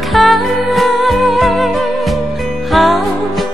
开，好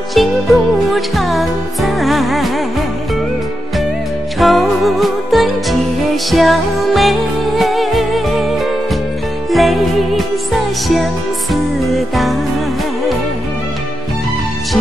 景不常在。愁断解笑眉，泪洒相思带。今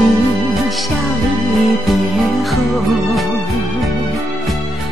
宵离别后，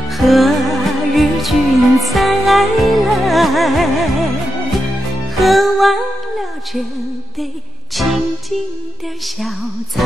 何日君再来？喝完。这杯。清静点小菜，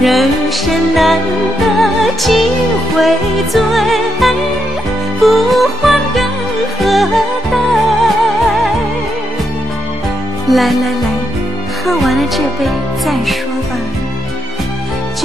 人生难得几回醉，不欢更何待？来来来，喝完了这杯再说吧。今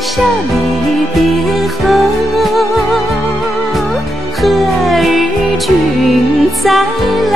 宵离别后，何日君再来？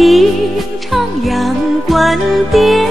听徜阳关殿，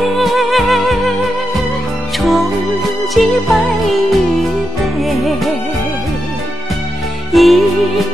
重寄白玉杯，饮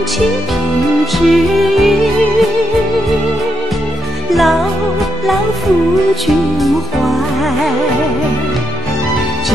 清平之语，牢牢付君怀。今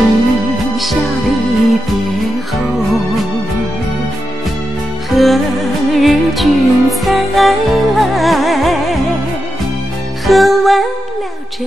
宵离别后，何日君再来？这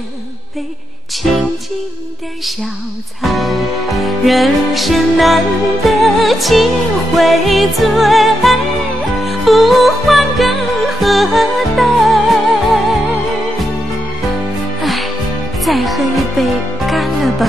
杯清静点小菜，人生难得几回醉，不欢更何待？唉，再喝一杯干了吧。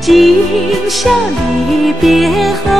今宵离别后，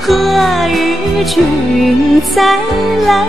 何日君再来？